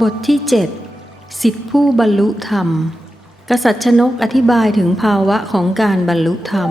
บทที่ 7 สิทธิผู้บรรลุธรรม กษัตริย์ชนกอธิบายถึงภาวะของการบรรลุธรรม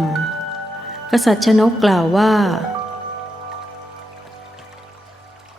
กษัตริย์ชนกกล่าวว่า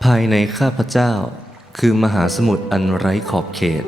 ภายในข้าพเจ้า คือมหาสมุทรอันไร้ขอบเขต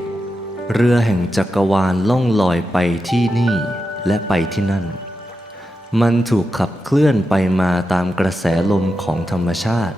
เรือแห่งจักรวาลล่องลอยไปที่นี่และไปที่นั่น มันถูกขับเคลื่อนไปมาตามกระแสลมของธรรมชาติ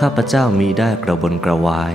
ข้าพเจ้ามีได้กระวนกระวาย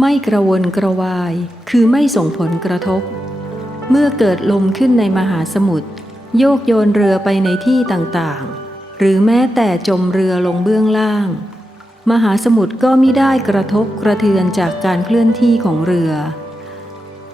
ไม่กระวนกระวายคือไม่ส่งผลกระทบ เมื่อเกิดลมขึ้นในมหาสมุทรโยกโยนเรือไปในที่ต่างๆ หรือแม้แต่จมเรือลงเบื้องล่าง มหาสมุทรก็มิได้กระทบกระเทือนจากการเคลื่อนที่ของเรือ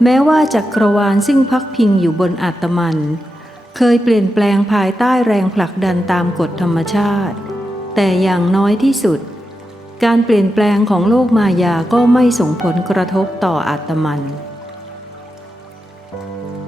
แม้ว่าจักรวาลซึ่งพักพิงอยู่บนอัตมัน เคยเปลี่ยนแปลงภายใต้แรงผลักดันตามกฎธรรมชาติ แต่อย่างน้อยที่สุด การเปลี่ยนแปลงของโลกมายาก็ไม่ส่งผลกระทบต่ออาตมัน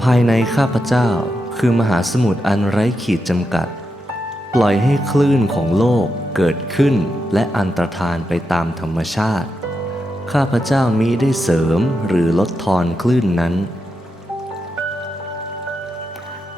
ภายในข้าพเจ้าคือมหาสมุทรอันไร้ขีดจำกัด ปล่อยให้คลื่นของโลกเกิดขึ้นและอันตรธานไปตามธรรมชาติ ข้าพเจ้ามิได้เสริมหรือลดทอนคลื่นนั้น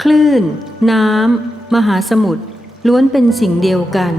คลื่น น้ำ มหาสมุทรล้วนเป็นสิ่งเดียวกัน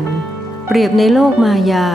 เปรียบในโลกมายา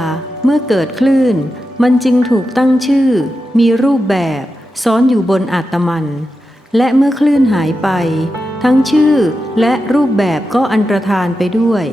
เมื่อเกิดคลื่น มันจึงถูกตั้งชื่อ มีรูปแบบซ้อนอยู่บนอาตมัน และเมื่อคลื่นหายไป ทั้งชื่อและรูปแบบก็อันตรธานไปด้วย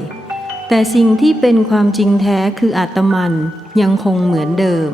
แต่สิ่งที่เป็นความจริงแท้คืออาตมันยังคงเหมือนเดิม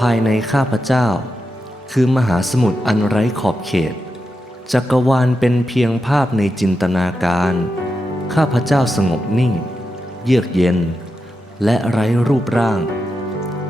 ภายในข้าพเจ้า คือมหาสมุทรอันไร้ขอบเขต จักรวาลเป็นเพียงภาพในจินตนาการ ข้าพเจ้าสงบนิ่ง เยือกเย็น และไร้รูปร่าง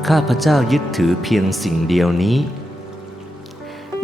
ข้าพเจ้ายึดถือเพียงสิ่งเดียวนี้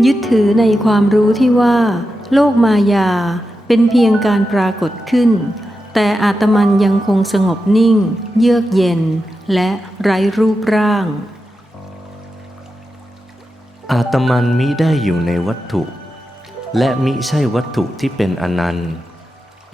ยึดถือในความรู้ที่ว่า โลกมายาเป็นเพียงการปรากฏขึ้น แต่อาตมันยังคงสงบนิ่ง เยือกเย็น และไร้รูปร่าง อาตมันมิได้อยู่ในวัตถุ และมิใช่วัตถุที่เป็นอนันต์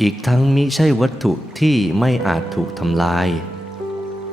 อีกทั้งมิใช่วัตถุที่ไม่อาจถูกทำลาย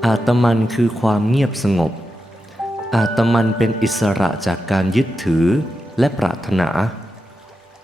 อาตมันคือความเงียบสงบ อาตมันเป็นอิสระจากการยึดถือและปรารถนา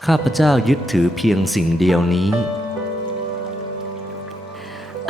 ข้าพเจ้ายึดถือเพียงสิ่งเดียวนี้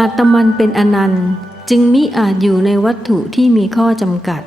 อาตมันเป็นอนันต์จึงมิอาจอยู่ในวัตถุที่มีข้อจำกัด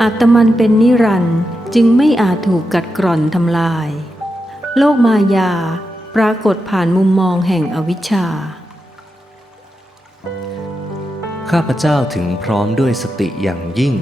อาตมันเป็นนิรันด์จึงไม่อาจถูกกัดกร่อนทำลาย โลกมายาปรากฏผ่านมุมมองแห่งอวิชชา ข้าพเจ้าถึงพร้อมด้วยสติอย่างยิ่ง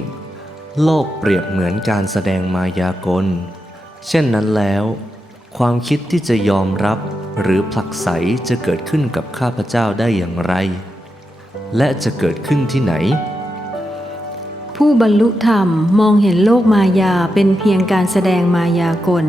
โลกเปรียบเหมือนการแสดงมายากล เช่นนั้นแล้ว ความคิดที่จะยอมรับหรือผลักไสจะเกิดขึ้นกับข้าพเจ้าได้อย่างไร และจะเกิดขึ้นที่ไหน ผู้บรรลุธรรมมองเห็นโลกมายาเป็นเพียงการแสดงมายากล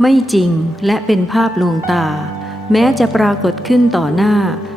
ไม่จริงและเป็นภาพลวงตา แม้จะปรากฏขึ้นต่อหน้า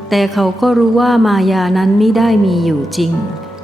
แต่เขาก็รู้ว่ามายานั้นไม่ได้มีอยู่จริง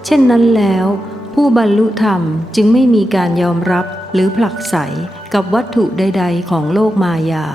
เช่นนั้นแล้ว ผู้บรรลุธรรมจึงไม่มีการยอมรับหรือผลักไสกับวัตถุใด ๆ ของโลกมายา